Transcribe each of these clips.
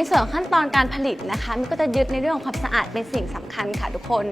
ในส่วนขั้นตอนการผลิตนะคะมันก็จะยึดในเรื่องของความสะอาดเป็นสิ่งสำคัญค่ะทุกคน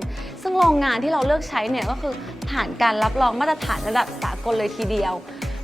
ซึ่งโรงงานที่เราเลือกใช้เนี่ยก็คือผ่านการรับรองมาตรฐานระดับสากลเลยทีเดียว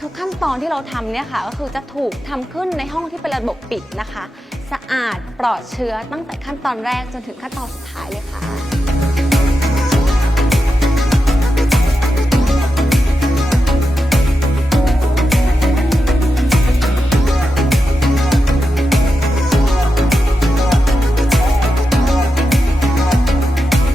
ทุกขั้นตอนที่เราทำเนี่ยค่ะก็คือจะถูกทำขึ้นในห้องที่เป็นระบบปิดนะคะ สะอาดปลอดเชื้อตั้งแต่ขั้นตอนแรกจนถึงขั้นตอนสุดท้ายเลยค่ะ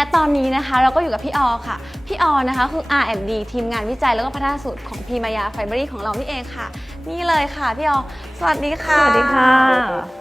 และตอนนี้นะคะเราก็อยู่กับพี่ออค่ะ พี่ออนะคะคือ R&D ทีมงานวิจัยแล้วก็พัฒนาสูตรของพีมายาไฟเบอรี่ของเรานี่เองค่ะ นี่เลยค่ะพี่ออสวัสดีค่ะ สวัสดีค่ะ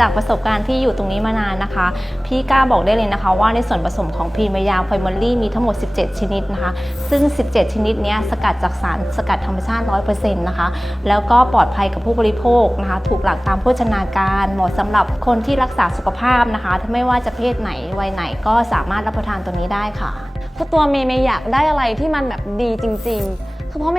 จากประสบการณ์ที่อยู่ตรงนี้มานานนะคะ พี่กล้าบอกได้เลยนะคะ ว่าในส่วนผสมของพรีเมยาไฟมอลลี่มีทั้งหมด 17 ชนิดนะคะ ซึ่ง 17 ชนิดนี้สกัดจากสารสกัดธรรมชาติ 100%นะคะ แล้วก็ปลอดภัยกับผู้บริโภคนะคะ ถูกหลักตามโภชนาการเหมาะสำหรับคนที่รักษาสุขภาพนะคะไม่ว่าจะเพศไหนวัยไหนก็สามารถรับประทานตัวนี้ได้ค่ะคือตัวเมย์เมย์อยากได้อะไรที่มันแบบดีจริง ๆ คือเพราะเม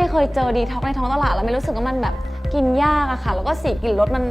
ย์เคยเจอดีท็อกในท้องตลาดแล้วเมย์รู้สึกว่ามันแบบกินยากอะค่ะ แล้วก็สีกลิ่นรสมัน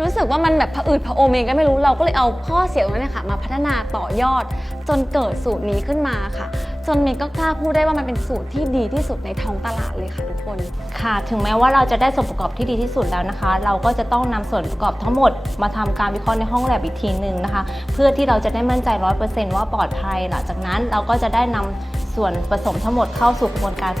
รู้สึกว่ามันแบบผะอืดผะอมเองก็ไม่รู้เราก็เลยเอาข้อเสียตรงนั้นนยคะมาพัฒนาต่อยอด จนเกิดสูตรนี้ขึ้นมาค่ะ จนเมย์ก็กล้าพูดได้ว่ามันเป็นสูตรที่ดีที่สุดในท้องตลาดเลยค่ะทุกคน ค่ะ ถึงแม้ว่าเราจะได้ส่วนประกอบที่ดีที่สุดแล้วนะคะ เราก็จะต้องนำส่วนประกอบทั้งหมดมาทำการวิเคราะห์ในห้องแลบอีกทีหนึ่งนะคะ เพื่อที่เราจะได้มั่นใจ100%ว่าปลอดภัย หลังจากนั้นเราก็จะได้นำส่วนผสมทั้งหมดเข้าสู่กระบวนการผ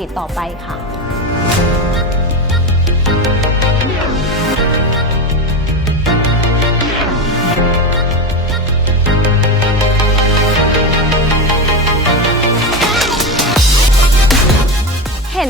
ลิตต่อไปค่ะ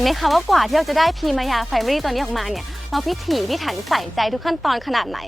นไหมคะว่ากว่าที่เราจะได้พีมายาไฟเบอรี่ตัวนี้ออกมาเนี่ยเราพิถีพิถันใส่ใจทุกขั้นตอนขนาดไหน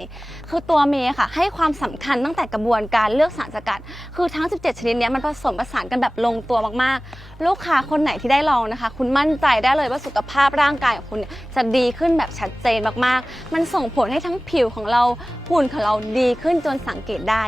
คือตัวเมย์ค่ะ ให้ความสำคัญตั้งแต่กระบวนการเลือกสารสกัด คือทั้ง 17 ชนิดนี้มันผสมผสานกันแบบลงตัวมากๆ ลูกค้าคนไหนที่ได้ลองนะคะ คุณมั่นใจได้เลยว่าสุขภาพร่างกายของคุณจะดีขึ้นแบบชัดเจนมากๆ มันส่งผลให้ทั้งผิวของเราหุ่นของเราดีขึ้นจนสังเกตได้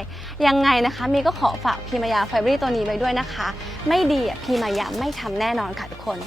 ยังไงนะคะเมย์ก็ขอฝากพีมายาไฟเบอรี่ตัวนี้ไว้ด้วยนะคะ ไม่ดีอะพีมายาไม่ทำแน่นอนค่ะทุกคน